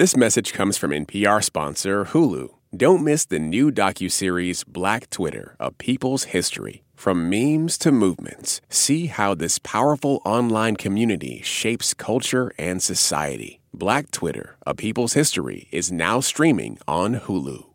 This message comes from NPR sponsor Hulu. Don't miss the new docuseries Black Twitter, A People's History. From memes to movements, see how this powerful online community shapes culture and society. Black Twitter, A People's History is now streaming on Hulu.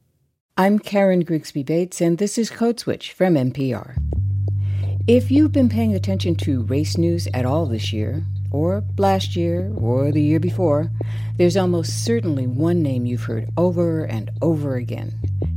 I'm Karen Grigsby Bates, and this is Code Switch from NPR. If you've been paying attention to race news at all this year, or last year, or the year before, there's almost certainly one name you've heard over and over again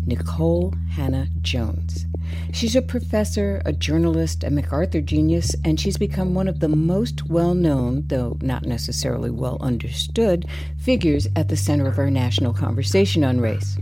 Nikole Hannah-Jones. She's a professor, a journalist, a MacArthur genius, and she's become one of the most well known, though not necessarily well understood, figures at the center of our national conversation on race.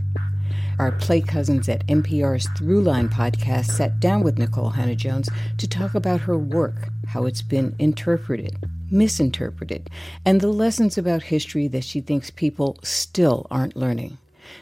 Our Play Cousins at NPR's Throughline podcast sat down with Nikole Hannah-Jones to talk about her work, how it's been interpreted, misinterpreted, and the lessons about history that she thinks people still aren't learning.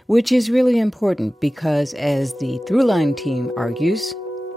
Which is really important because, as the Throughline team argues,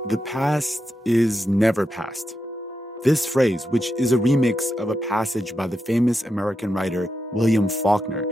the past is never past. This phrase, which is a remix of a passage by the famous American writer William Faulkner,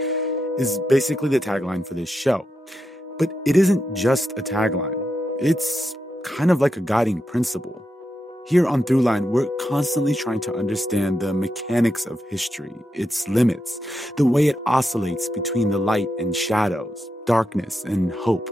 is basically the tagline for this show. But it isn't just a tagline, it's kind of like a guiding principle. Here on Throughline, we're constantly trying to understand the mechanics of history, its limits, the way it oscillates between the light and shadows, darkness and hope,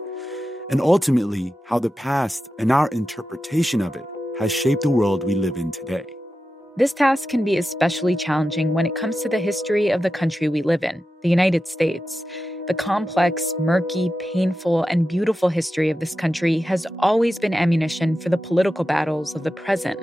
and ultimately how the past and our interpretation of it has shaped the world we live in today. This task can be especially challenging when it comes to the history of the country we live in, the United States. The complex, murky, painful, and beautiful history of this country has always been ammunition for the political battles of the present.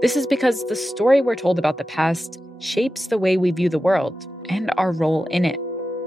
This is because the story we're told about the past shapes the way we view the world and our role in it.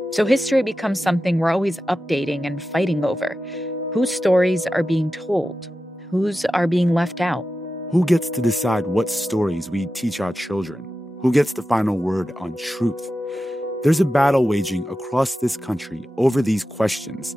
So history becomes something we're always updating and fighting over. Whose stories are being told? Whose are being left out? Who gets to decide what stories we teach our children? Who gets the final word on truth? There's a battle waging across this country over these questions,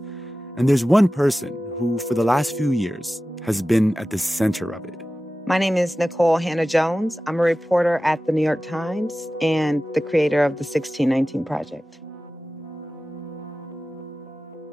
and there's one person who, for the last few years, has been at the center of it. My name is Nikole Hannah-Jones. I'm a reporter at the New York Times and the creator of the 1619 Project.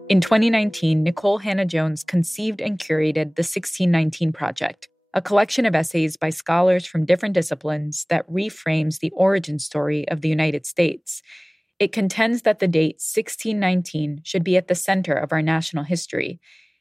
In 2019, Nikole Hannah-Jones conceived and curated the 1619 Project, a collection of essays by scholars from different disciplines that reframes the origin story of the United States. It contends that the date 1619 should be at the center of our national history.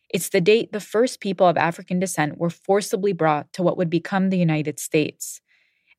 It's the date the first people of African descent were forcibly brought to what would become the United States.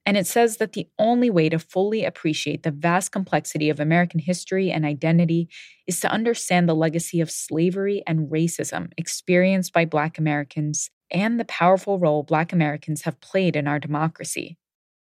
And it says that the only way to fully appreciate the vast complexity of American history and identity is to understand the legacy of slavery and racism experienced by Black Americans and the powerful role Black Americans have played in our democracy.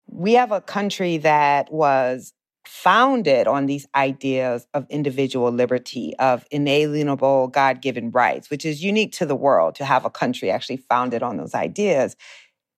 We have a country that was founded on these ideas of individual liberty, of inalienable God given rights, which is unique to the world to have a country actually founded on those ideas.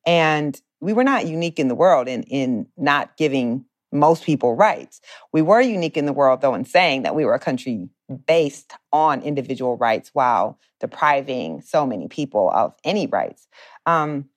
And we were not unique in the world in, in not giving most people rights. We were unique in the world, though, in saying that we were a country based on individual rights while depriving so many people of any rights. Um,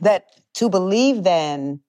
that to believe then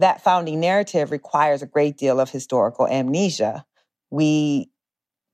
that founding narrative requires a great deal of historical amnesia. We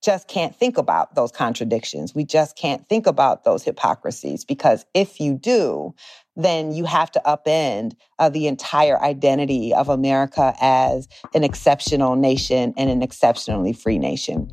just can't think about those contradictions. We just can't think about those hypocrisies because if you do, then you have to upend uh, the entire identity of America as an exceptional nation and an exceptionally free nation.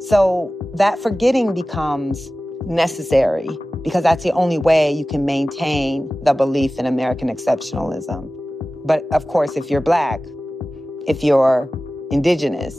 So that forgetting becomes necessary because that's the only way you can maintain the belief in American exceptionalism. But of course, if you're Black, if you're Indigenous,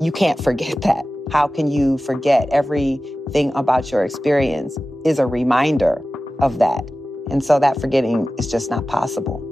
you can't forget that. How can you forget everything about your experience is a reminder of that? And so that forgetting is just not possible.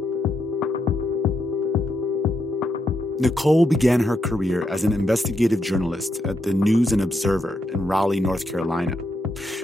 Nikole began her career as an investigative journalist at the News and Observer in Raleigh, North Carolina.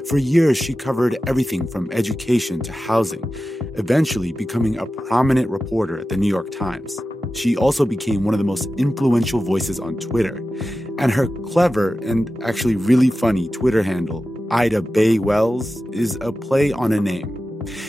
For years, she covered everything from education to housing, eventually becoming a prominent reporter at the New York Times. She also became one of the most influential voices on Twitter. And her clever and actually really funny Twitter handle, Ida Bae Wells, is a play on a name.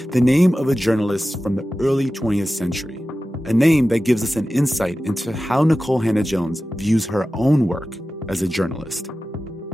The name of a journalist from the early 20th century. A name that gives us an insight into how Nikole Hannah-Jones views her own work as a journalist.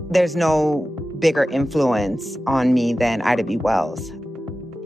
There's no bigger influence on me than Ida B. Wells.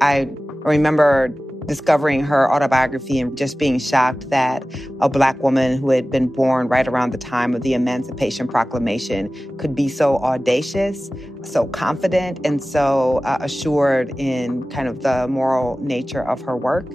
I remember discovering her autobiography and just being shocked that a black woman who had been born right around the time of the Emancipation Proclamation could be so audacious, so confident, and so uh, assured in kind of the moral nature of her work.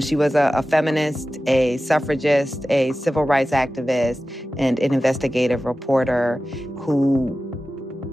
She was a, a, feminist, a suffragist, a civil rights activist, and an investigative reporter who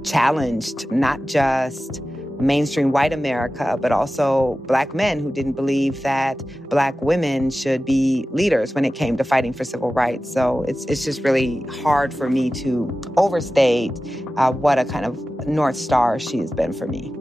challenged not just mainstream white America, but also black men who didn't believe that black women should be leaders when it came to fighting for civil rights. So it's, it's just really hard for me to overstate uh, what a kind of North Star she has been for me.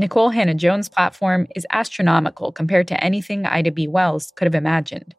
Nikole Hannah Jones' platform is astronomical compared to anything Ida B. Wells could have imagined.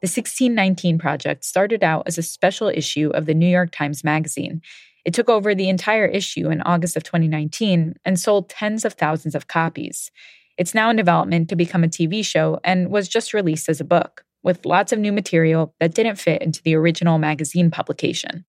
The 1619 Project started out as a special issue of the New York Times Magazine. It took over the entire issue in August of 2019 and sold tens of thousands of copies. It's now in development to become a TV show and was just released as a book, with lots of new material that didn't fit into the original magazine publication.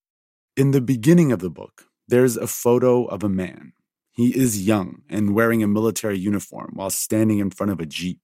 In the beginning of the book, there's a photo of a man he is young and wearing a military uniform while standing in front of a Jeep.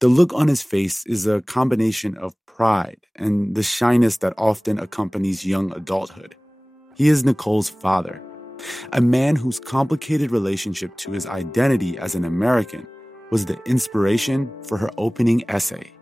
The look on his face is a combination of pride and the shyness that often accompanies young adulthood. He is Nikole's father, a man whose complicated relationship to his identity as an American was the inspiration for her opening essay.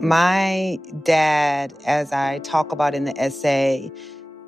My dad, as I talk about in the essay,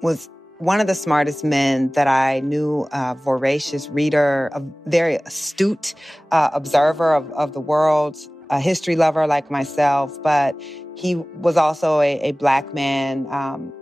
was one of the smartest men that I knew, a voracious reader, a very astute uh, observer of, of the world, a history lover like myself, but he was also a, a black man um,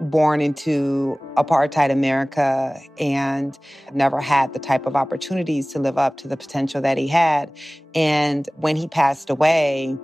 born into apartheid America and never had the type of opportunities to live up to the potential that he had. And when he passed away,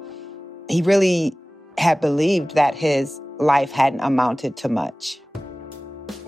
he really had believed that his life hadn't amounted to much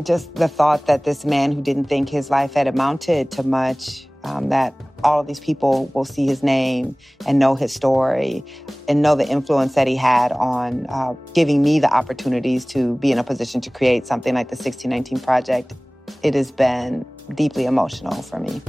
just the thought that this man who didn't think his life had amounted to much, um, that all of these people will see his name and know his story and know the influence that he had on uh, giving me the opportunities to be in a position to create something like the 1619 Project. It has been deeply emotional for me.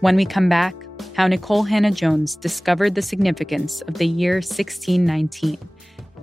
When we come back, how Nikole Hannah Jones discovered the significance of the year 1619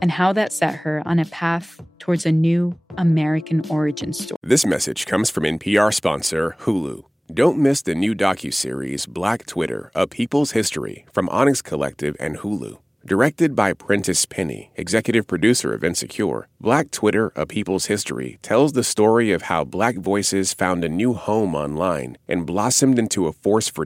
and how that set her on a path towards a new American origin story. This message comes from NPR sponsor Hulu. Don't miss the new docu-series Black Twitter: A People's History from Onyx Collective and Hulu. Directed by Prentice Penny, executive producer of Insecure, Black Twitter: A People's History tells the story of how black voices found a new home online and blossomed into a force for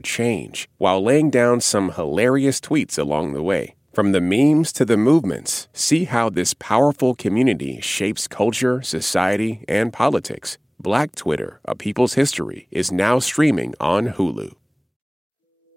change while laying down some hilarious tweets along the way. From the memes to the movements, see how this powerful community shapes culture, society, and politics. Black Twitter, A People's History, is now streaming on Hulu.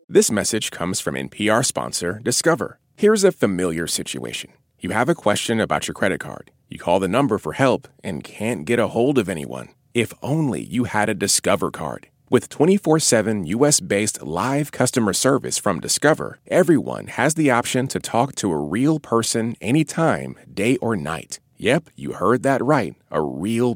This message comes from NPR sponsor Discover. Here's a familiar situation. You have a question about your credit card. You call the number for help and can't get a hold of anyone. If only you had a Discover card. With 24 7 US based live customer service from Discover, everyone has the option to talk to a real person anytime, day or night. Yep, you heard that right. A real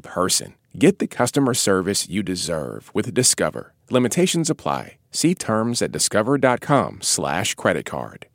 person. Get the customer service you deserve with Discover. Limitations apply. See terms at discover.com/slash credit card.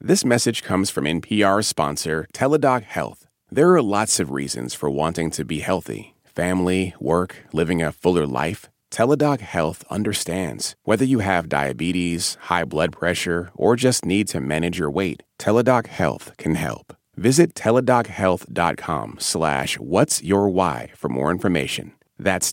This message comes from NPR sponsor Teladoc Health. There are lots of reasons for wanting to be healthy family, work, living a fuller life. Teladoc Health understands. Whether you have diabetes, high blood pressure, or just need to manage your weight, Teladoc Health can help. Visit teladochealth.com slash what's your why for more information. That's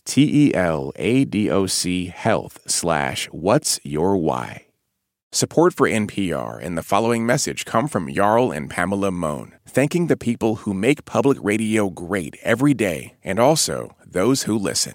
T-E-L-A-D-O-C health slash what's your why. Support for NPR and the following message come from Jarl and Pamela Mohn, thanking the people who make public radio great every day and also those who listen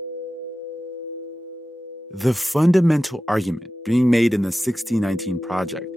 The fundamental argument being made in the 1619 Project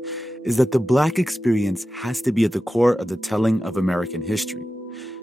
is that the Black experience has to be at the core of the telling of American history.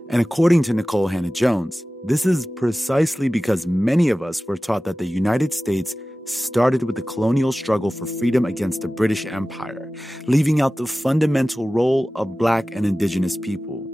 And according to Nikole Hannah-Jones, this is precisely because many of us were taught that the United States started with the colonial struggle for freedom against the British Empire, leaving out the fundamental role of Black and Indigenous people.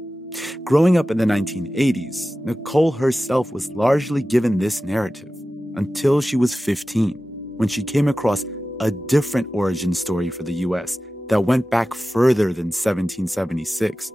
Growing up in the 1980s, Nikole herself was largely given this narrative until she was 15, when she came across a different origin story for the US that went back further than 1776,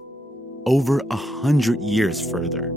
over a hundred years further.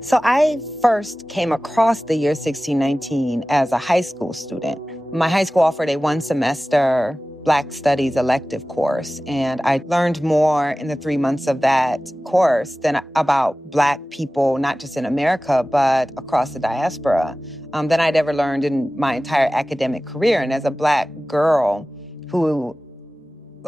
So I first came across the year 1619 as a high school student. My high school offered a one semester Black Studies elective course, and I learned more in the three months of that course than about Black people, not just in America, but across the diaspora, um, than I'd ever learned in my entire academic career. And as a Black girl who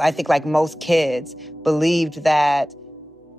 I think, like most kids, believed that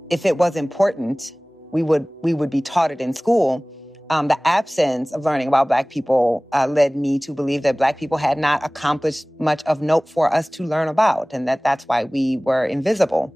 if it was important, we would we would be taught it in school. Um, the absence of learning about Black people uh, led me to believe that Black people had not accomplished much of note for us to learn about, and that that's why we were invisible.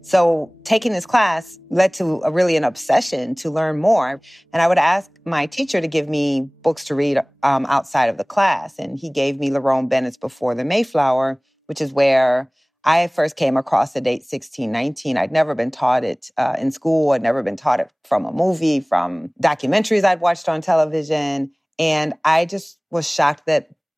So taking this class led to a, really an obsession to learn more. And I would ask my teacher to give me books to read um, outside of the class. And he gave me Lerone Bennett's Before the Mayflower, which is where I first came across the date 1619. I'd never been taught it uh, in school. I'd never been taught it from a movie, from documentaries I'd watched on television. And I just was shocked that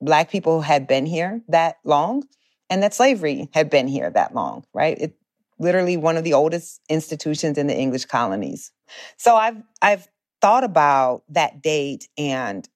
Black people had been here that long and that slavery had been here that long, right? It literally one of the oldest institutions in the English colonies. So I've, I've thought about that date and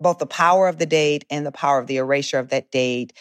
both the power of the date and the power of the erasure of that date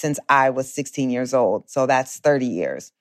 since I was 16 years old. So that's 30 years.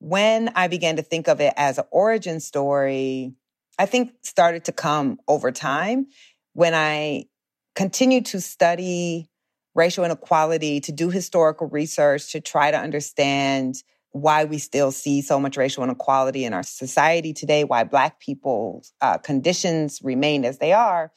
When I began to think of it as an origin story, I think started to come over time when I continued to study racial inequality, to do historical research, to try to understand why we still see so much racial inequality in our society today, why Black people's uh, conditions remain as they are.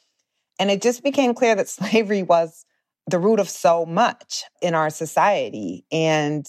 And it just became clear that slavery was the root of so much in our society. And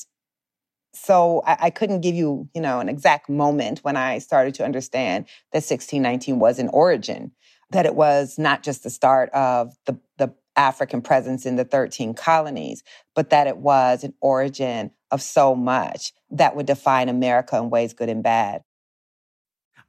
so I, I, couldn't give you, you know, an exact moment when I started to understand that 1619 was an origin, that it was not just the start of the, the African presence in the 13 colonies, but that it was an origin of so much that would define America in ways good and bad.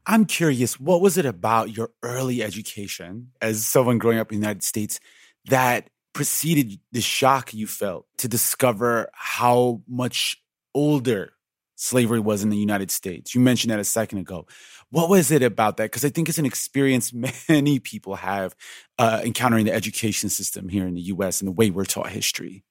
I'm curious, what was it about your early education as someone growing up in the United States that preceded the shock you felt to discover how much older slavery was in the United States? You mentioned that a second ago. What was it about that? Because I think it's an experience many people have uh, encountering the education system here in the US and the way we're taught history.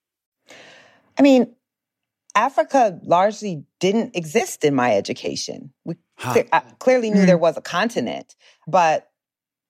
I mean, Africa largely didn't exist in my education. We huh. clearly knew mm. there was a continent, but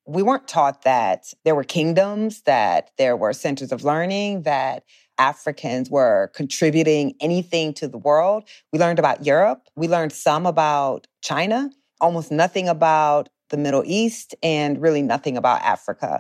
we weren't taught that there were kingdoms, that there were centers of learning, that Africans were contributing anything to the world. We learned about Europe. We learned some about China, almost nothing about the Middle East, and really nothing about Africa.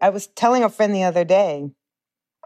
I was telling a friend the other day,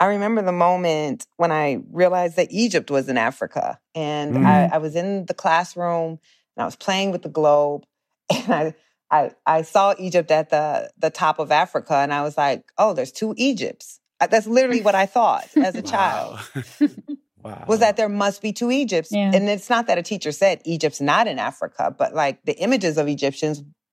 I remember the moment when I realized that Egypt was in Africa. And mm. I, I was in the classroom and I was playing with the globe. And I I, I saw Egypt at the, the top of Africa and I was like, oh, there's two Egypts. Uh, that's literally what I thought as a child. wow. Was that there must be two Egypts. Yeah. And it's not that a teacher said Egypt's not in Africa, but like the images of Egyptians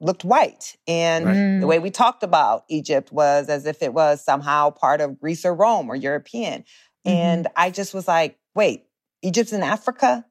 looked white. And right. the way we talked about Egypt was as if it was somehow part of Greece or Rome or European. Mm-hmm. And I just was like, wait, Egypt's in Africa?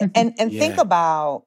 and and yeah. think about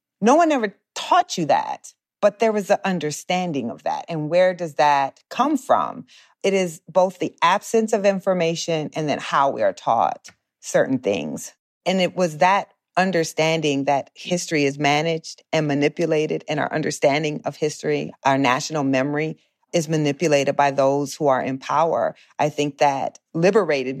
no one ever taught you that, but there was an understanding of that. And where does that come from? It is both the absence of information and then how we are taught certain things. And it was that understanding that history is managed and manipulated, and our understanding of history, our national memory, is manipulated by those who are in power. I think that liberated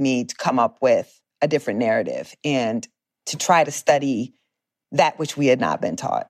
me to come up with a different narrative and to try to study that which we had not been taught.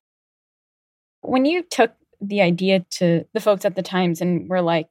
When you took the idea to the folks at the Times and were like,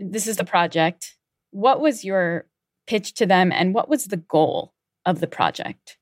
this is the project, what was your pitch to them and what was the goal of the project?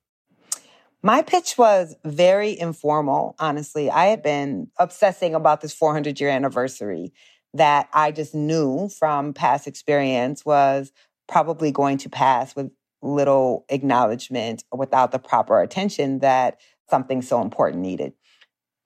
My pitch was very informal, honestly. I had been obsessing about this 400 year anniversary that I just knew from past experience was probably going to pass with little acknowledgement without the proper attention that something so important needed.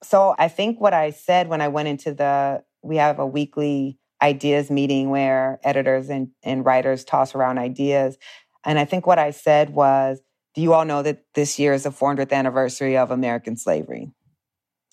So I think what I said when I went into the, we have a weekly ideas meeting where editors and, and writers toss around ideas. And I think what I said was, do you all know that this year is the 400th anniversary of American slavery?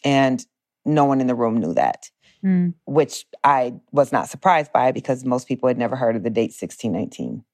And no one in the room knew that, mm. which I was not surprised by because most people had never heard of the date 1619.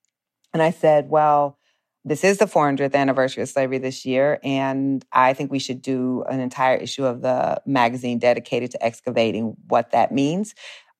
And I said, well, this is the 400th anniversary of slavery this year, and I think we should do an entire issue of the magazine dedicated to excavating what that means.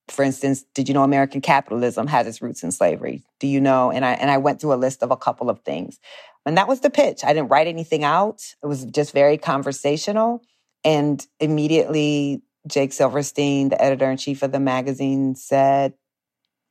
For instance, did you know American capitalism has its roots in slavery? Do you know? And I and I went through a list of a couple of things. And that was the pitch. I didn't write anything out. It was just very conversational. And immediately Jake Silverstein, the editor in chief of the magazine, said,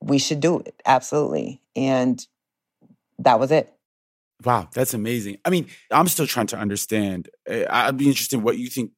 We should do it. Absolutely. And that was it. Wow, that's amazing. I mean, I'm still trying to understand. Eh, I'd be interested in what you think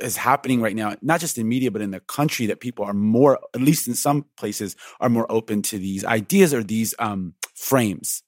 is happening right now, not just in media, but in the country, that people are more, at least in some places, are more open to these ideas or these um, frames,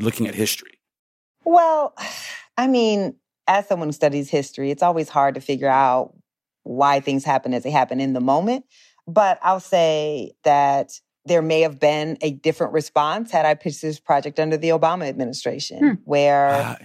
looking at history? Well, I mean, as someone who studies history, it's always hard to figure out why things happen as they happen in the moment. But I'll say that there may have been a different response had I pitched this project under the Obama administration, hmm. where ah,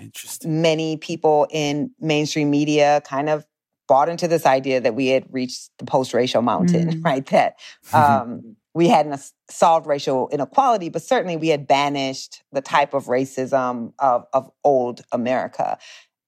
many people in mainstream media kind of bought into this idea that we had reached the post-racial mountain, mm. right? That um, we hadn't solved racial inequality, but certainly we had banished the type of racism of, of old America.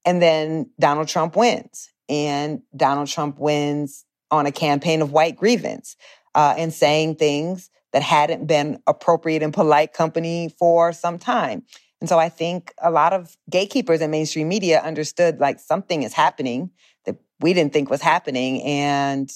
And then Donald Trump wins, and Donald Trump wins on a campaign of white grievance uh, and saying things that hadn't been appropriate and polite company for some time. And so I think a lot of gatekeepers in mainstream media understood like something is happening that we didn't think was happening. And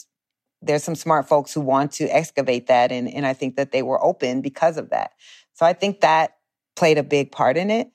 there's some smart folks who want to excavate that. And, and I think that they were open because of that. So I think that played a big part in it.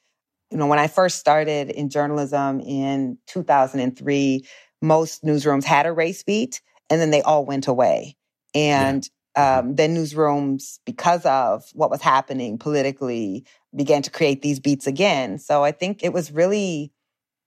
You know, when I first started in journalism in 2003, most newsrooms had a race beat and then they all went away. And yeah. Um, then newsrooms, because of what was happening politically, began to create these beats again. So I think it was really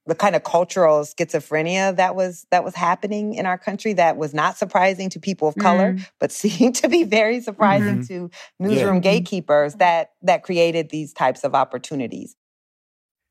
the kind of cultural schizophrenia that was that was happening in our country that was not surprising to people of color mm. but seemed to be very surprising mm-hmm. to newsroom yeah. gatekeepers that that created these types of opportunities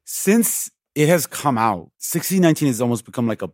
since it has come out 1619 has almost become like a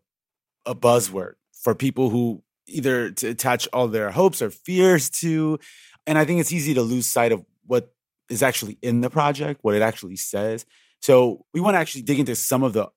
a buzzword for people who either to attach all their hopes or fears to and i think it's easy to lose sight of what is actually in the project what it actually says so we want to actually dig into some of the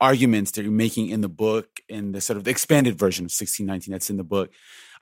arguments that you're making in the book in the sort of the expanded version of 1619 that's in the book.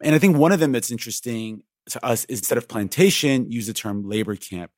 And I think one of them that's interesting to us is instead of plantation, use the term labor camp.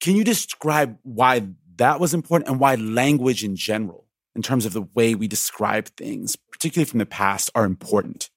Can you describe why that was important and why language in general, in terms of the way we describe things, particularly from the past, are important?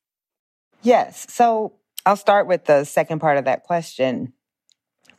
Yes. So I'll start with the second part of that question.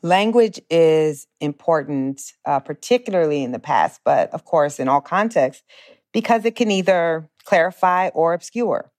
Language is important, uh, particularly in the past, but of course, in all contexts, because it can either clarify or obscure.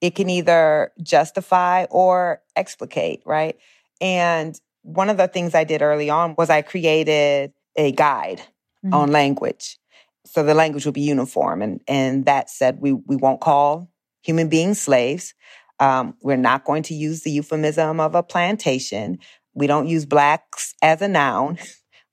It can either justify or explicate, right? And one of the things I did early on was I created a guide mm-hmm. on language. So the language will be uniform. And, and that said, we, we won't call human beings slaves. Um, we're not going to use the euphemism of a plantation. We don't use blacks as a noun.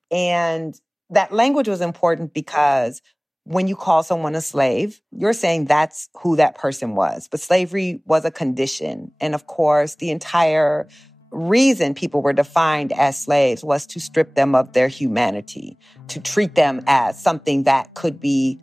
And that language was important because when you call someone a slave, you're saying that's who that person was. But slavery was a condition. And of course, the entire reason people were defined as slaves was to strip them of their humanity, to treat them as something that could be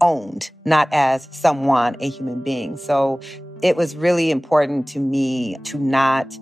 owned, not as someone, a human being. So it was really important to me to not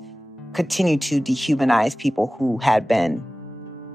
continue to dehumanize people who had been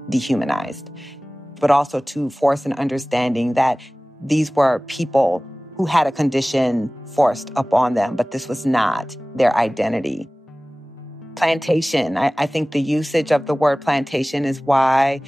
dehumanized but also to force an understanding that these were people who had a condition forced upon them, but this was not their identity. Plantation, I, I think the usage of the word plantation is why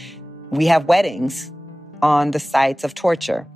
we have weddings on the sites of torture,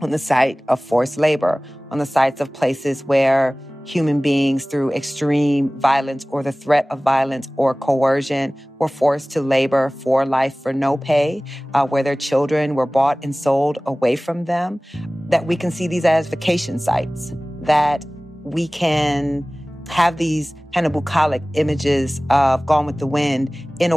on the site of forced labor, on the sites of places where human beings through extreme violence or the threat of violence or coercion were forced to labor for life for no pay, uh, where their children were bought and sold away from them, that we can see these as vacation sites, that we can have these kind of bucolic images of Gone with the Wind in a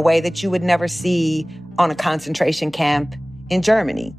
way that you would never see on a concentration camp in Germany.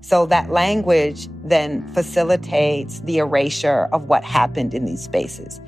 So that language then facilitates the erasure of what happened in these spaces.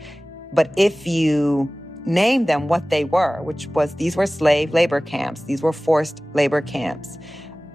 But if you name them what they were, which was these were slave labor camps, these were forced labor camps,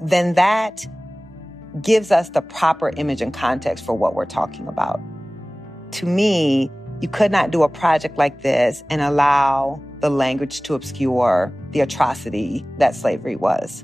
then that gives us the proper image and context for what we're talking about. To me, you could not do a project like this and allow the language to obscure the atrocity that slavery was.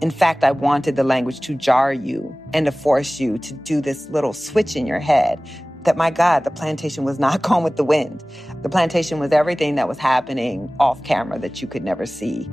In fact, I wanted the language to jar you and to force you to do this little switch in your head that, my God, the plantation was not gone with the wind. The plantation was everything that was happening off camera that you could never see.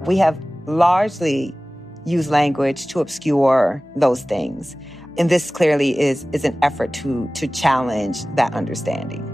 We have largely used language to obscure those things. And this clearly is, is an effort to, to challenge that understanding.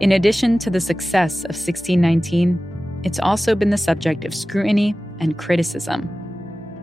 In addition to the success of 1619, it's also been the subject of scrutiny and criticism.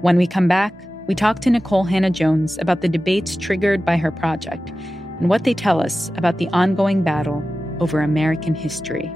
When we come back, we talk to Nikole Hannah-Jones about the debates triggered by her project and what they tell us about the ongoing battle over American history.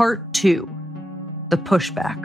Part two The Pushback.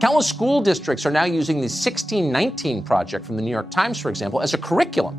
Countless school districts are now using the 1619 Project from the New York Times, for example, as a curriculum.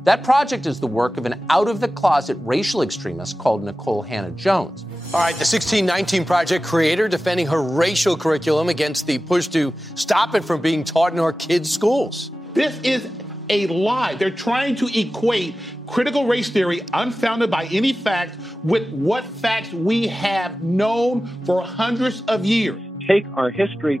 That project is the work of an out of the closet racial extremist called Nikole Hannah-Jones. All right, the 1619 Project creator defending her racial curriculum against the push to stop it from being taught in our kids' schools. This is a lie. They're trying to equate critical race theory, unfounded by any fact, with what facts we have known for hundreds of years. Take our history,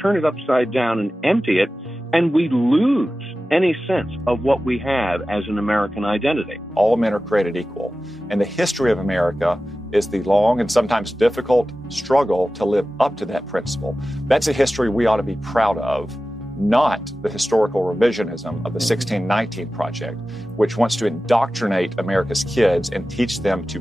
turn it upside down, and empty it, and we lose any sense of what we have as an American identity. All men are created equal. And the history of America is the long and sometimes difficult struggle to live up to that principle. That's a history we ought to be proud of not the historical revisionism of the mm-hmm. 1619 Project, which wants to indoctrinate America's kids and teach them to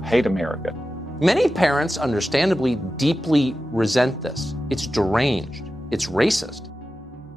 hate America. Many parents, understandably, deeply resent this. It's deranged, it's racist.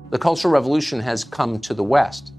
The Cultural Revolution has come to the West.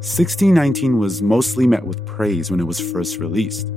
Sixteen nineteen was mostly met with praise when it was first released.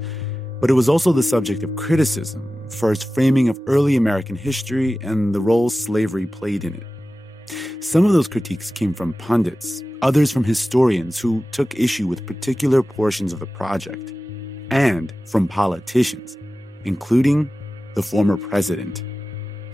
But it was also the subject of criticism for its framing of early American history and the role slavery played in it. Some of those critiques came from pundits, others from historians who took issue with particular portions of the project, and from politicians, including the former president.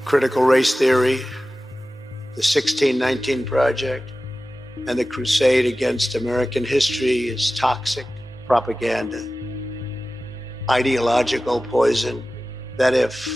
Critical race theory, the 1619 Project, and the crusade against American history is toxic propaganda ideological poison that, if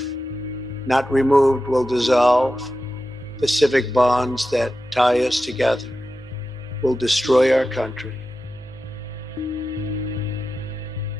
not removed, will dissolve the civic bonds that tie us together, will destroy our country.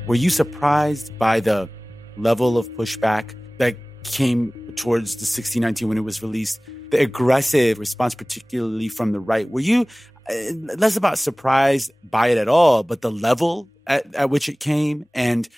Were you surprised by the level of pushback that came towards the 1619 when it was released? The aggressive response, particularly from the right. Were you uh, less about surprised by it at all, but the level at, at which it came and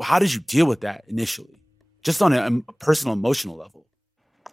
how did you deal with that initially, just on a, a personal, emotional level?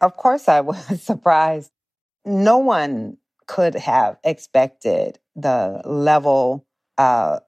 Of course, I was surprised. No one could have expected the level, uh,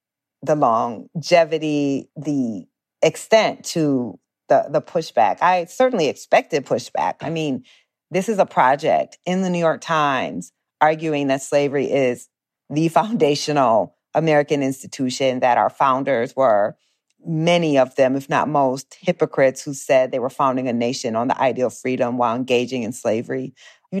the longevity, the extent to the, the pushback. I certainly expected pushback. I mean, this is a project in the New York Times arguing that slavery is the foundational American institution, that our founders were many of them, if not most, hypocrites who said they were founding a nation on the ideal of freedom while engaging in slavery. You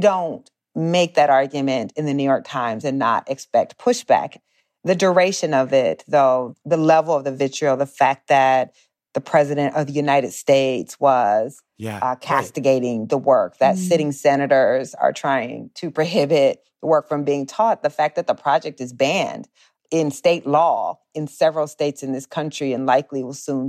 don't make that argument in the New York Times and not expect pushback. The duration of it, though, the level of the vitriol, the fact that the president of the United States was yeah, uh, castigating right. the work, that mm-hmm. sitting senators are trying to prohibit the work from being taught, the fact that the project is banned in state law in several states in this country and likely will soon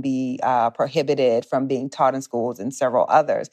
be uh, prohibited from being taught in schools in several others.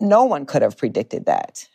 No one could have predicted that.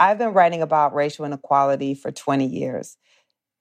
I've been writing about racial inequality for 20 years.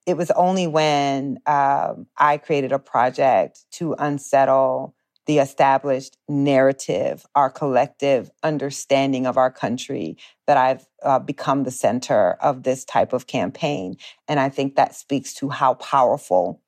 It was only when um, I created a project to unsettle the established narrative, our collective understanding of our country, that I've uh, become the center of this type of campaign. And I think that speaks to how powerful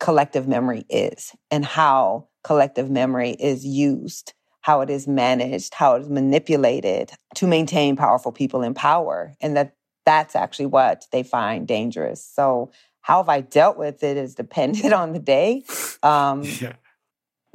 collective memory is and how collective memory is used, how it is managed, how it is manipulated to maintain powerful people in power. And that that's actually what they find dangerous. So, how have I dealt with it is dependent on the day. Um, yeah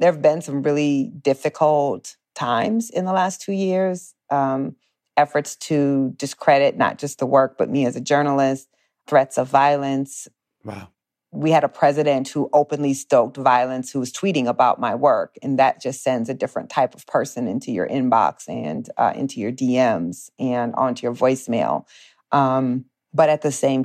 there have been some really difficult times in the last two years. Um, efforts to discredit not just the work, but me as a journalist, threats of violence. Wow. We had a president who openly stoked violence, who was tweeting about my work. And that just sends a different type of person into your inbox and uh, into your DMs and onto your voicemail. Um, but at the same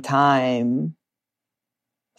time,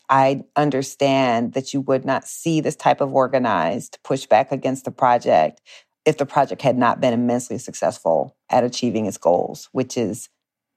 I understand that you would not see this type of organized pushback against the project if the project had not been immensely successful at achieving its goals, which is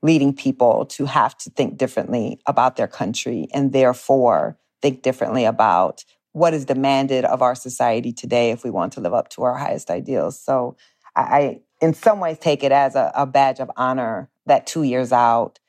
leading people to have to think differently about their country and therefore think differently about what is demanded of our society today if we want to live up to our highest ideals. So I, in some ways, take it as a, a badge of honor that two years out,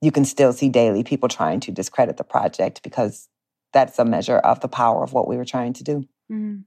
you can still see daily people trying to discredit the project because that's a measure of the power of what we were trying to do. Mm.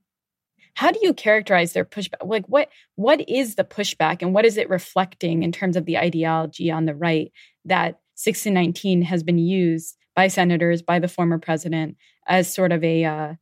How do you characterize their pushback? Like what what is the pushback and what is it reflecting in terms of the ideology on the right that 1619 has been used by senators, by the former president as sort of a, uh,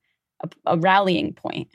a, a rallying point?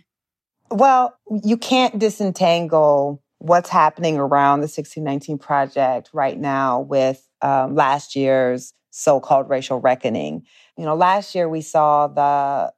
Well, you can't disentangle what's happening around the 1619 project right now with um, last year's so-called racial reckoning. You know, last year we saw the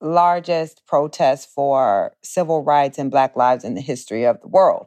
largest protest for civil rights and Black lives in the history of the world.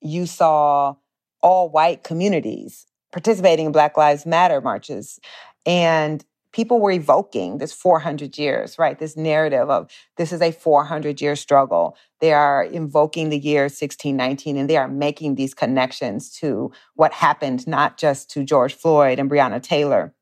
You saw all white communities participating in Black Lives Matter marches. And people were evoking this 400 years, right? This narrative of this is a 400 year struggle. They are invoking the year 1619 and they are making these connections to what happened, not just to George Floyd and Breonna Taylor,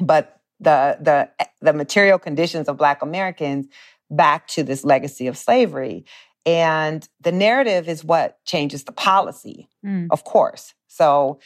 but the, the, the material conditions of Black Americans back to this legacy of slavery. And the narrative is what changes the policy, mm. of course. So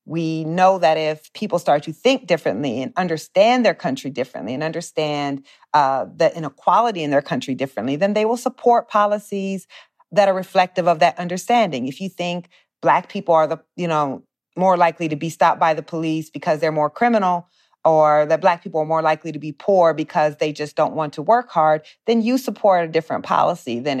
we know that if people start to think differently and understand their country differently and understand uh, the inequality in their country differently, then they will support policies that are reflective of that understanding. If you think Black people are the, you know, more likely to be stopped by the police because they're more criminal, or that Black people are more likely to be poor because they just don't want to work hard, then you support a different policy than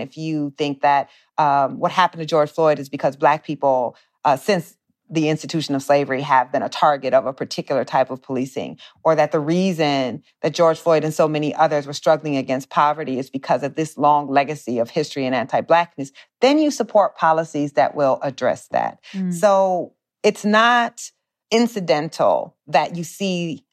if you think that um, what happened to George Floyd is because Black people, uh, since the institution of slavery have been a target of a particular type of policing, or that the reason that George Floyd and so many others were struggling against poverty is because of this long legacy of history and anti Blackness, then you support policies that will address that. Mm. So it's not incidental that you see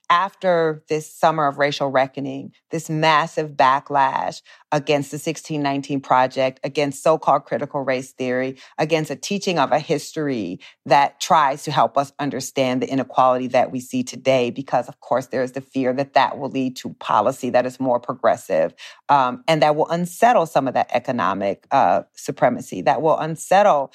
after this summer of racial reckoning, this massive backlash against the 1619 Project, against so called critical race theory, against a teaching of a history that tries to help us understand the inequality that we see today, because of course there's the fear that that will lead to policy that is more progressive um, and that will unsettle some of that economic uh, supremacy, that will unsettle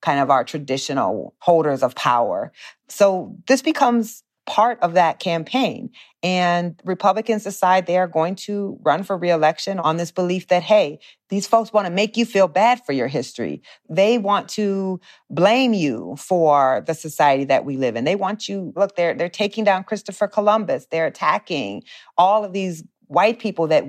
kind of our traditional holders of power. So this becomes part of that campaign. And Republicans decide they are going to run for reelection on this belief that, hey, these folks want to make you feel bad for your history. They want to blame you for the society that we live in. They want you, look, they're, they're taking down Christopher Columbus. They're attacking all of these white people that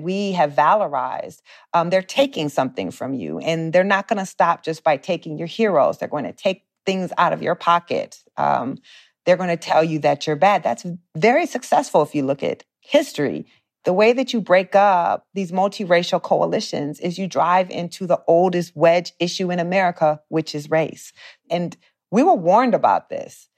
we have valorized, um, they're taking something from you. And they're not going to stop just by taking your heroes. They're going to take things out of your pocket. Um, they're going to tell you that you're bad. That's very successful if you look at history. The way that you break up these multiracial coalitions is you drive into the oldest wedge issue in America, which is race. And we were warned about this.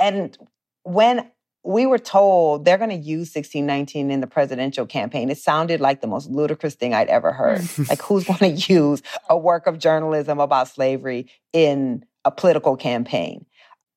And when we were told they're going to use 1619 in the presidential campaign. It sounded like the most ludicrous thing I'd ever heard. like, who's going to use a work of journalism about slavery in a political campaign?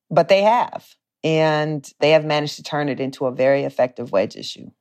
But they have. And they have managed to turn it into a very effective wedge issue.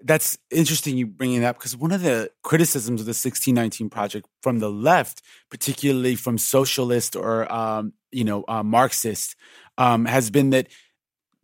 That's interesting you bringing that up because one of the criticisms of the 1619 project from the left, particularly from socialist or um, you know uh, Marxist, um, has been that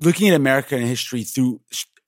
looking at American history through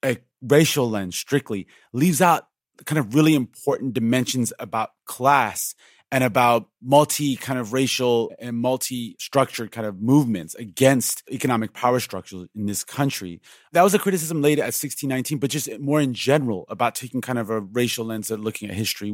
a racial lens strictly leaves out kind of really important dimensions about class and about multi kind of racial and multi structured kind of movements against economic power structures in this country. That was a criticism laid at 1619, but just more in general about taking kind of a racial lens at looking at history.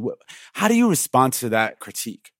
How do you respond to that critique?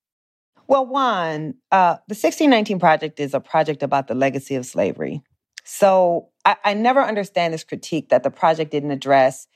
Well, one, uh, the 1619 Project is a project about the legacy of slavery. So I, I never understand this critique that the project didn't address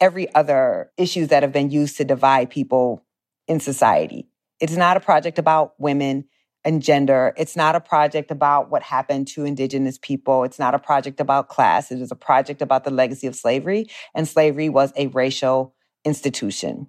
every other issues that have been used to divide people in society. It's not a project about women and gender. It's not a project about what happened to indigenous people. It's not a project about class. It is a project about the legacy of slavery. And slavery was a racial institution.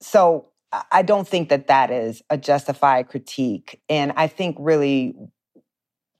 So I don't think that that is a justified critique. And I think really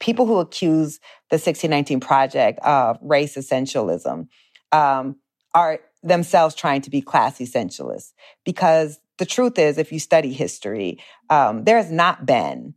people who accuse the 1619 Project of race essentialism um, are themselves trying to be class essentialists. Because the truth is, if you study history, um, there has not been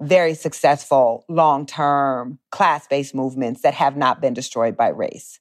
very successful long term class based movements that have not been destroyed by race.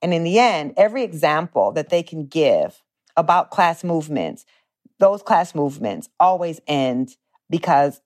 And in the end, every example that they can give about class movements, those class movements always end because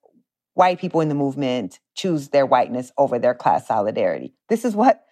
white people in the movement choose their whiteness over their class solidarity. This is what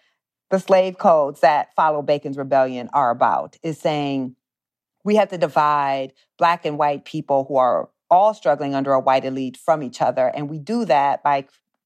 the slave codes that follow Bacon's rebellion are about is saying we have to divide black and white people who are all struggling under a white elite from each other and we do that by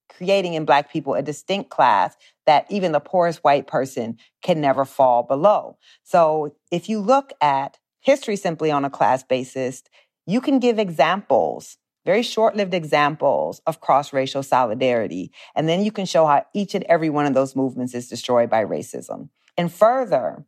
creating in black people a distinct class that even the poorest white person can never fall below. So if you look at history simply on a class basis, you can give examples very short lived examples of cross racial solidarity. And then you can show how each and every one of those movements is destroyed by racism. And further,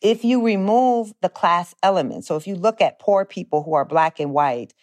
if you remove the class element, so if you look at poor people who are black and white,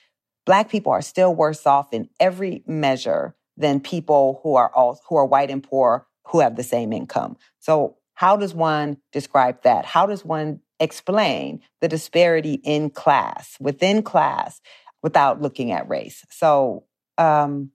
black people are still worse off in every measure than people who are all, who are white and poor who have the same income. So how does one describe that? How does one explain the disparity in class, within class? without looking at race. So um,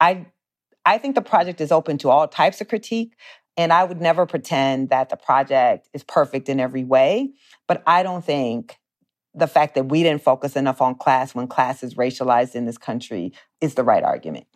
I I think the project is open to all types of critique. And I would never pretend that the project is perfect in every way. But I don't think the fact that we didn't focus enough on class when class is racialized in this country is the right argument.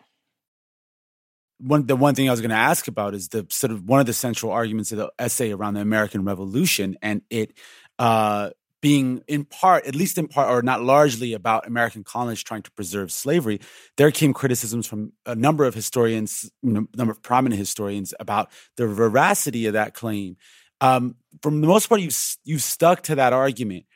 One, the one thing I was going to ask about is the sort of one of the central arguments of the essay around the American Revolution and it uh, being in part, at least in part, or not largely about American colonists trying to preserve slavery, there came criticisms from a number of historians, you a number of prominent historians about the veracity of that claim. Um, from the most part, you've, you've stuck to that argument.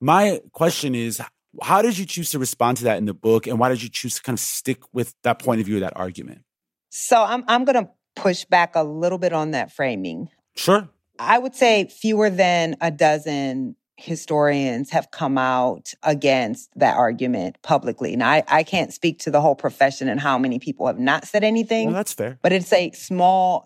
My question is, how did you choose to respond to that in the book, and why did you choose to kind of stick with that point of view, that argument? So I'm I'm going to push back a little bit on that framing. Sure. I would say fewer than a dozen historians have come out against that argument publicly. Now, I, I can't speak to the whole profession and how many people have not said anything. Well, that's fair. But it's a small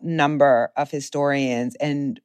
number of historians, and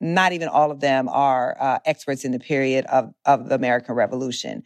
not even all of them are uh, experts in the period of, of the American Revolution.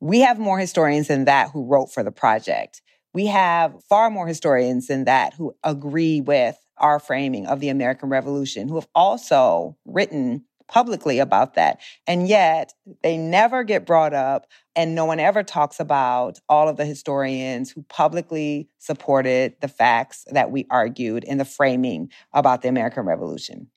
We have more historians than that who wrote for the project. We have far more historians than that who agree with our framing of the American Revolution, who have also written publicly about that. And yet they never get brought up, and no one ever talks about all of the historians who publicly supported the facts that we argued in the framing about the American Revolution.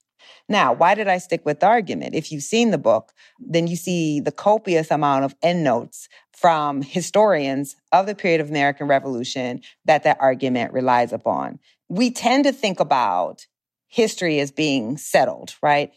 Now, why did I stick with the argument? If you've seen the book, then you see the copious amount of endnotes from historians of the period of American Revolution that that argument relies upon. We tend to think about history as being settled, right?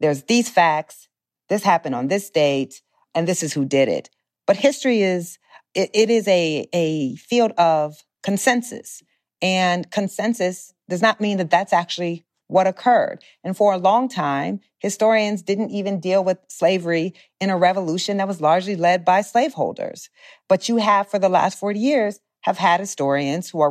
There's these facts, this happened on this date, and this is who did it. But history is, it, it is a, a field of consensus. And consensus does not mean that that's actually what occurred. And for a long time, historians didn't even deal with slavery in a revolution that was largely led by slaveholders. But you have, for the last 40 years, have had historians who are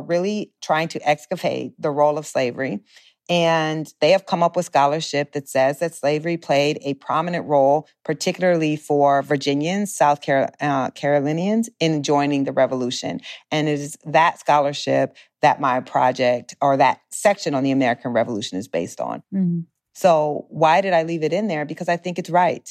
really trying to excavate the role of slavery and they have come up with scholarship that says that slavery played a prominent role, particularly for Virginians, South Carol- uh, Carolinians, in joining the revolution. And it is that scholarship that my project or that section on the American Revolution is based on. Mm-hmm. So, why did I leave it in there? Because I think it's right.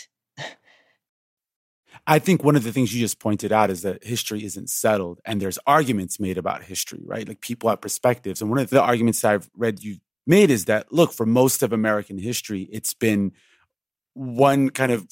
I think one of the things you just pointed out is that history isn't settled and there's arguments made about history, right? Like people have perspectives. And one of the arguments that I've read you made is that look, for most of American history, it's been one kind of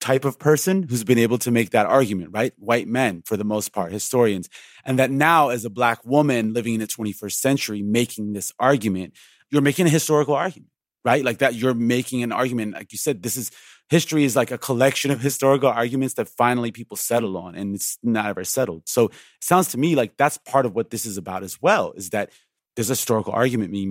type of person who's been able to make that argument, right? White men, for the most part, historians. And that now, as a Black woman living in the 21st century, making this argument, you're making a historical argument, right? Like that, you're making an argument. Like you said, this is history is like a collection of historical arguments that finally people settle on, and it's not ever settled. So it sounds to me like that's part of what this is about as well, is that there's a historical argument being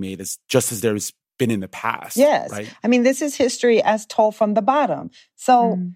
made as just as there's been in the past. Yes. Right? I mean, this is history as told from the bottom. So mm.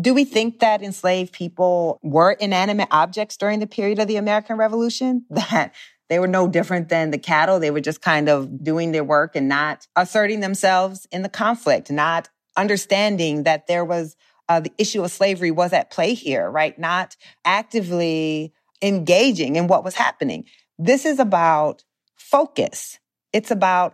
do we think that enslaved people were inanimate objects during the period of the American Revolution? That they were no different than the cattle. They were just kind of doing their work and not asserting themselves in the conflict, not understanding that there was uh, the issue of slavery was at play here, right? Not actively engaging in what was happening. This is about focus. It's about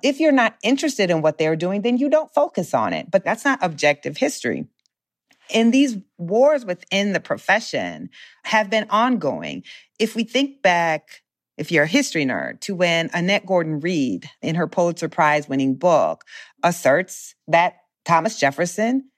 if you're not interested in what they're doing, then you don't focus on it. But that's not objective history. And these wars within the profession have been ongoing. If we think back, if you're a history nerd, to when Annette Gordon Reed, in her Pulitzer Prize winning book, asserts that Thomas Jefferson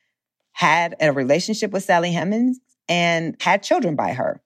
had a relationship with Sally Hemings and had children by her.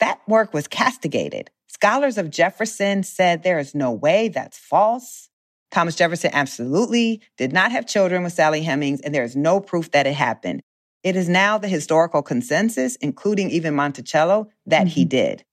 That work was castigated. Scholars of Jefferson said there is no way that's false. Thomas Jefferson absolutely did not have children with Sally Hemings, and there is no proof that it happened. It is now the historical consensus, including even Monticello, that mm-hmm. he did.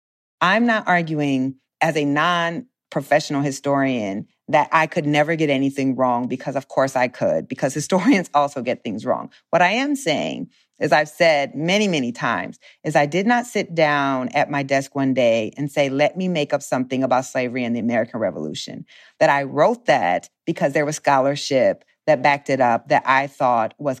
I'm not arguing as a non professional historian that I could never get anything wrong because, of course, I could, because historians also get things wrong. What I am saying as I've said many, many times, is I did not sit down at my desk one day and say, let me make up something about slavery and the American Revolution. That I wrote that because there was scholarship that backed it up that I thought was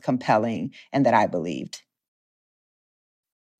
compelling and that I believed.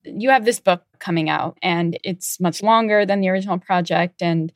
You have this book coming out and it's much longer than the original project. And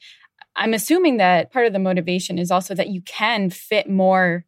I'm assuming that part of the motivation is also that you can fit more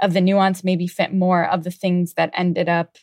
of the nuance, maybe fit more of the things that ended up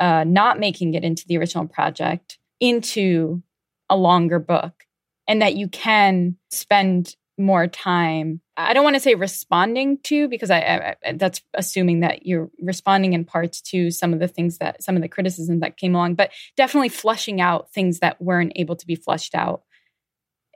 uh, not making it into the original project into a longer book and that you can spend more time i don't want to say responding to because I, I, that's assuming that you're responding in parts to some of the things that some of the criticism that came along but definitely flushing out things that weren't able to be flushed out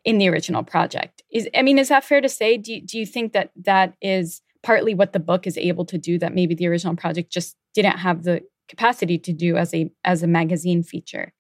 in the original project. Is i mean is that fair to say? Do do you think that that is partly what the book is able to do that maybe the original project just didn't have the capacity to do as a as a magazine feature.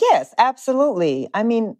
Yes, absolutely. I mean,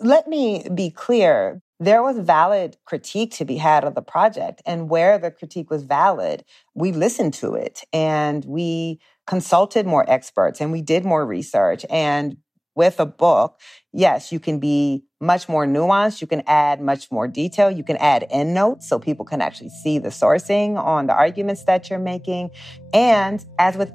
let me be clear. There was valid critique to be had of the project. And where the critique was valid, we listened to it and we consulted more experts and we did more research. And with a book, yes, you can be much more nuanced. You can add much more detail. You can add endnotes so people can actually see the sourcing on the arguments that you're making. And as with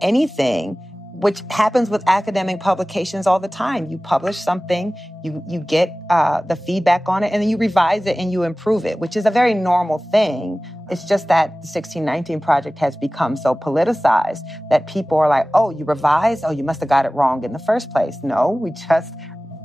anything, which happens with academic publications all the time. You publish something, you you get uh, the feedback on it, and then you revise it and you improve it, which is a very normal thing. It's just that the 1619 project has become so politicized that people are like, "Oh, you revised? Oh, you must have got it wrong in the first place." No, we just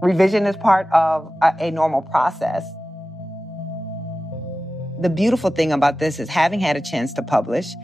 revision is part of a, a normal process. The beautiful thing about this is having had a chance to publish,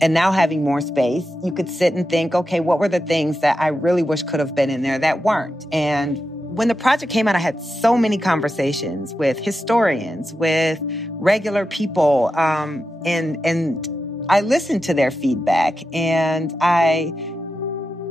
and now having more space, you could sit and think, okay, what were the things that I really wish could have been in there that weren't? And when the project came out, I had so many conversations with historians, with regular people, um, and and I listened to their feedback, and I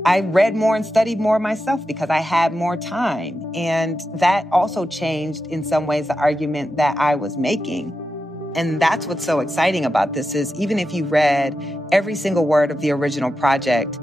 I read more and studied more myself because I had more time, and that also changed in some ways the argument that I was making. And that's what's so exciting about this is even if you read every single word of the original project,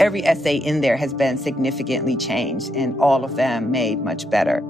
every essay in there has been significantly changed and all of them made much better.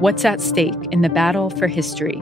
What's at stake in the battle for history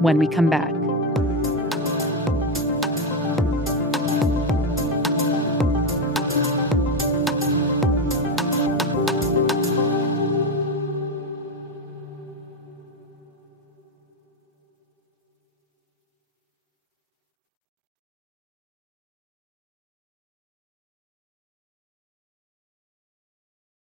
when we come back?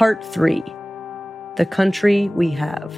Part 3 The Country We Have.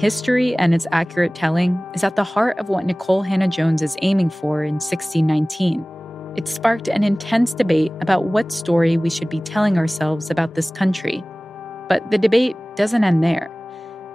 History and its accurate telling is at the heart of what Nikole Hannah-Jones is aiming for in 1619. It sparked an intense debate about what story we should be telling ourselves about this country. But the debate doesn't end there.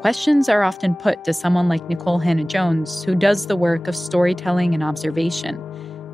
Questions are often put to someone like Nikole Hannah-Jones, who does the work of storytelling and observation.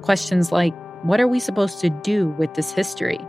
Questions like, what are we supposed to do with this history?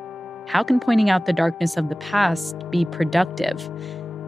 How can pointing out the darkness of the past be productive?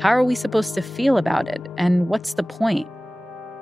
How are we supposed to feel about it? And what's the point?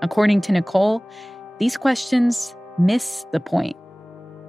According to Nikole, these questions miss the point.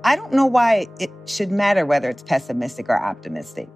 I don't know why it should matter whether it's pessimistic or optimistic.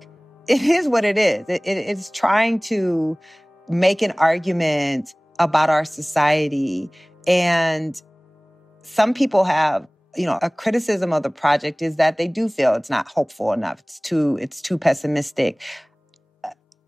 It is what it is. It, it, it's trying to make an argument about our society. And some people have you know, a criticism of the project is that they do feel it's not hopeful enough. It's too, it's too pessimistic.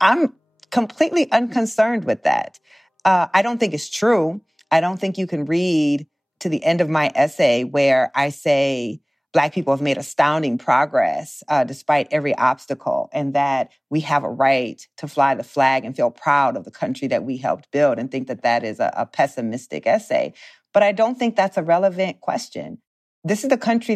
I'm completely unconcerned with that. Uh, I don't think it's true. I don't think you can read to the end of my essay where I say Black people have made astounding progress uh, despite every obstacle, and that we have a right to fly the flag and feel proud of the country that we helped build, and think that that is a, a pessimistic essay. But I don't think that's a relevant question. This is the country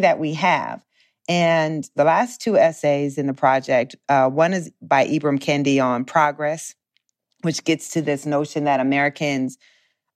that we have. And the last two essays in the project, uh, one is by Ibram Kendi on progress, which gets to this notion that Americans,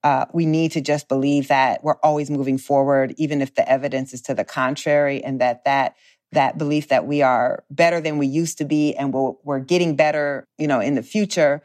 uh, we need to just believe that we're always moving forward, even if the evidence is to the contrary, and that that that belief that we are better than we used to be and we're, we're getting better, you know, in the future,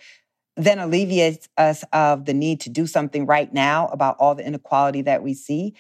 then alleviates us of the need to do something right now about all the inequality that we see.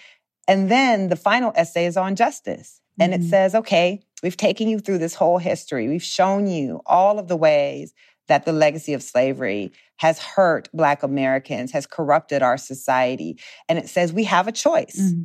And then the final essay is on justice. And mm-hmm. it says, okay, we've taken you through this whole history. We've shown you all of the ways that the legacy of slavery has hurt Black Americans, has corrupted our society. And it says we have a choice mm-hmm.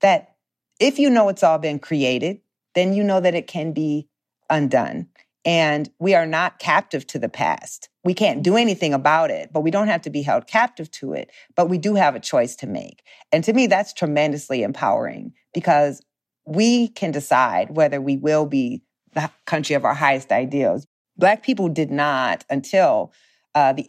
that if you know it's all been created, then you know that it can be undone. And we are not captive to the past. We can't do anything about it, but we don't have to be held captive to it. But we do have a choice to make. And to me, that's tremendously empowering because we can decide whether we will be the country of our highest ideals. Black people did not until uh, the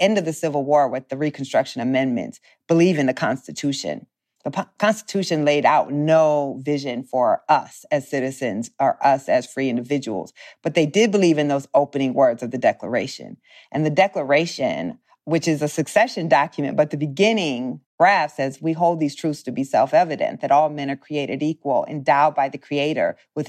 end of the Civil War with the Reconstruction Amendments believe in the Constitution. The Constitution laid out no vision for us as citizens or us as free individuals, but they did believe in those opening words of the Declaration. And the Declaration, which is a succession document, but the beginning graph says we hold these truths to be self-evident that all men are created equal, endowed by the Creator with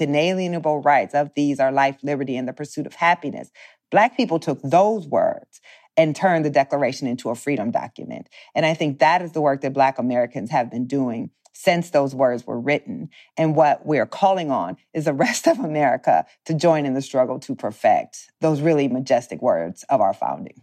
inalienable rights. Of these are life, liberty, and the pursuit of happiness. Black people took those words and turn the Declaration into a freedom document. And I think that is the work that Black Americans have been doing since those words were written. And what we're calling on is the rest of America to join in the struggle to perfect those really majestic words of our founding.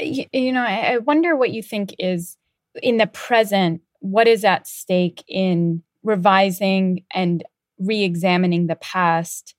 You, know, I, I wonder what you think is in the present, what is at stake in revising and re examining the past?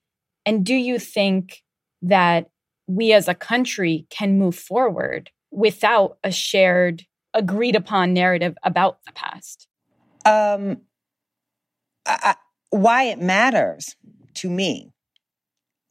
And do you think that we as a country can move forward without a shared, agreed upon narrative about the past? Um, I, why it matters to me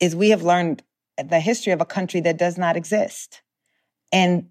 is we have learned the history of a country that does not exist. And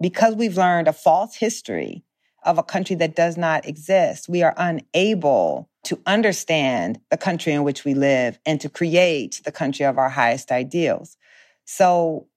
because we've learned a false history of a country that does not exist, we are unable to understand the country in which we live and to create the country of our highest ideals. So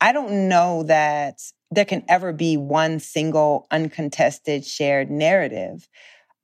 I don't know that there can ever be one single uncontested shared narrative.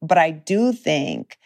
But I do think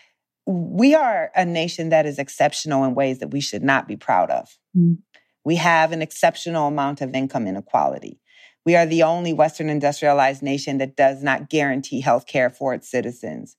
we are a nation that is exceptional in ways that we should not be proud of. Mm. We have an exceptional amount of income inequality. We are the only Western industrialized nation that does not guarantee health care for its citizens.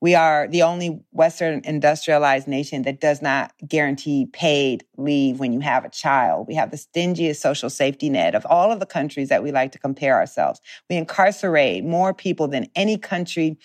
We are the only Western industrialized nation that does not guarantee paid leave when you have a child. We have the stingiest social safety net of all of the countries that we like to compare ourselves. We incarcerate more people than any country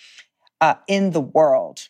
uh, in the world.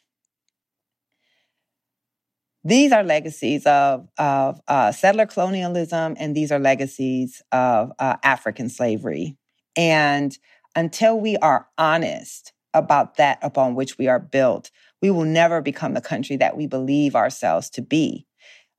These are legacies of, of uh, settler colonialism, and these are legacies of uh, African slavery. And until we are honest about that upon which we are built, we will never become the country that we believe ourselves to be.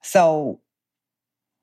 So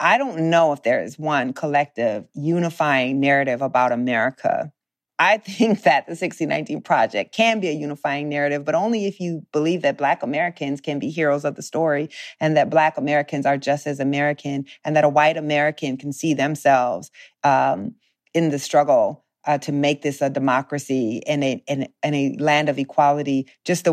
I don't know if there is one collective unifying narrative about America. I think that the 1619 Project can be a unifying narrative, but only if you believe that Black Americans can be heroes of the story and that Black Americans are just as American and that a white American can see themselves um, in the struggle uh, to make this a democracy and a, and, and a land of equality, just the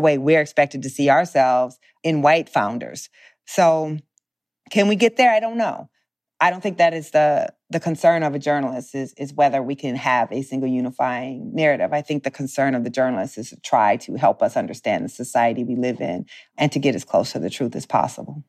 way we're expected to see ourselves in white founders. So, can we get there? I don't know. I don't think that is the the concern of a journalist is is whether we can have a single unifying narrative. I think the concern of the journalist is to try to help us understand the society we live in and to get as close to the truth as possible.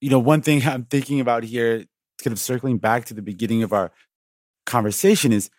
You know, one thing I'm thinking about here, kind of circling back to the beginning of our conversation, is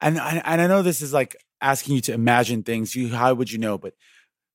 and I, and I know this is like asking you to imagine things. You how would you know? But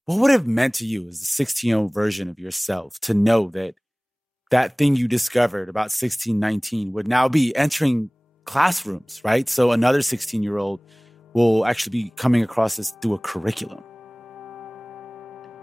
what would have meant to you as the 16 year old version of yourself to know that that thing you discovered about 1619 would now be entering classrooms, right? So another 16 year old will actually be coming across this through a curriculum.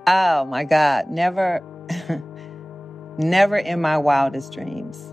Oh my God. Never, never in my wildest dreams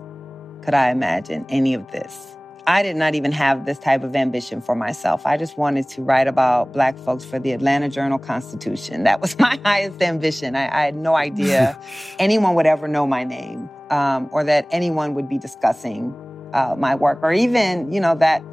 could I imagine any of this. I did not even have this type of ambition for myself. I just wanted to write about Black folks for the Atlanta Journal Constitution. That was my highest ambition. I, I had no idea anyone would ever know my name um, or that anyone would be discussing uh, my work or even, you know, that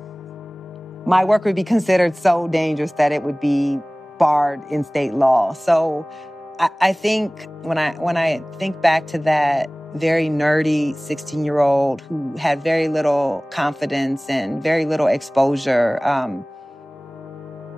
my work would be considered so dangerous that it would be barred in state law. So I, I think when I when I think back to that very nerdy 16 year old who had very little confidence and very little exposure um,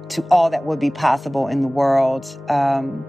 to all that would be possible in the world. Um,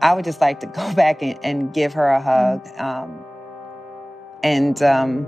I would just like to go back and, and give her a hug. Mm-hmm. Um, and um,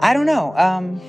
I don't know. Um,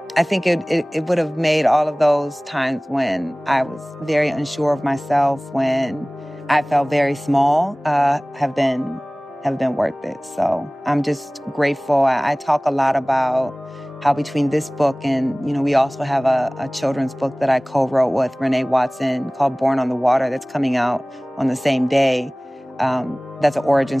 I think it, it, it would have made all of those times when I was very unsure of myself, when I felt very small, uh, have been have been worth it. So I'm just grateful. I, I, talk a lot about how between this book and you know we also have a, a children's book that I co-wrote with Renee Watson called Born on the Water that's coming out on the same day. Um, that's an origin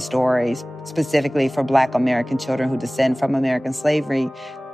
story specifically for Black American children who descend from American slavery.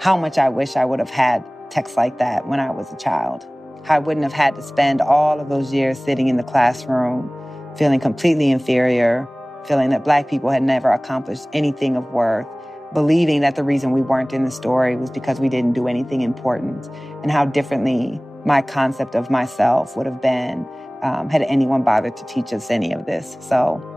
How much I wish I would have had texts like that when I was a child. I wouldn't have had to spend all of those years sitting in the classroom feeling completely inferior, feeling that Black people had never accomplished anything of worth, believing that the reason we weren't in the story was because we didn't do anything important, and how differently my concept of myself would have been um, had anyone bothered to teach us any of this. So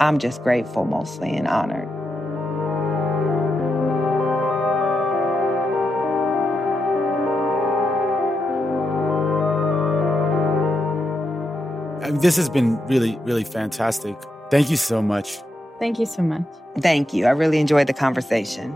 I'm just grateful mostly and honored. This has been really, really fantastic. Thank you so much Thank you so much. Thank you. I really enjoyed the conversation.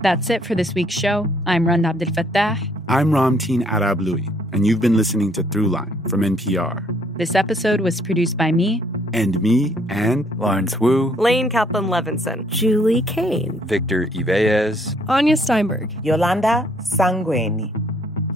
That's it for this week's show. I'm Rund Abdel Fattah. I'm Ramtin Arablouei, and you've been listening to Throughline from NPR. This episode was produced by me. And me, and Lawrence Wu, Laine Kaplan Levenson, Julie Caine, Victor Yvellez, Anya Steinberg, Yolanda Sangweni.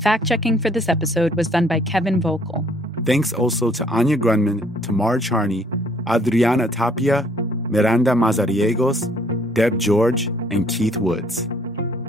Fact checking for this episode was done by Kevin Vogel. Thanks also to Anya Grundmann, Tamar Charney, Adriana Tapia, Miranda Mazariegos, Deb George, and Keith Woods.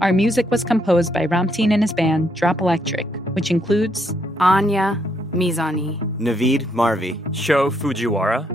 Our music was composed by Ramtin and his band Drop Electric, which includes Anya Mizani, Navid Marvi, Sho Fujiwara.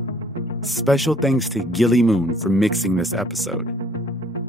Special thanks to Gilly Moon for mixing this episode.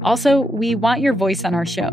Also, we want your voice on our show.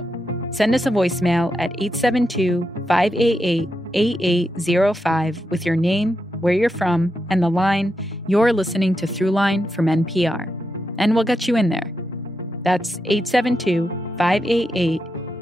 Send us a voicemail at 872 588 8805 with your name, where you're from, and the line, You're listening to Throughline from NPR. And we'll get you in there. That's 872 588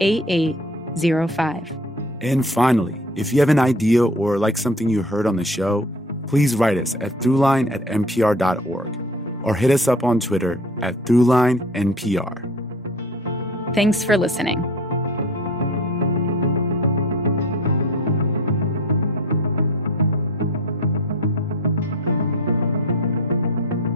8805. And finally, if you have an idea or like something you heard on the show, please write us at throughline at npr.org or hit us up on Twitter at throughlinenpr. Thanks for listening.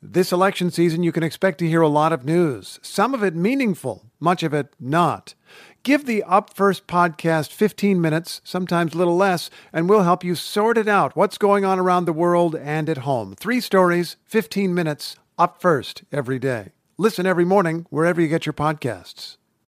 This election season, you can expect to hear a lot of news, some of it meaningful, much of it not. Give the Up First podcast 15 minutes, sometimes a little less, and we'll help you sort it out what's going on around the world and at home. Three stories, 15 minutes, up first every day. Listen every morning wherever you get your podcasts.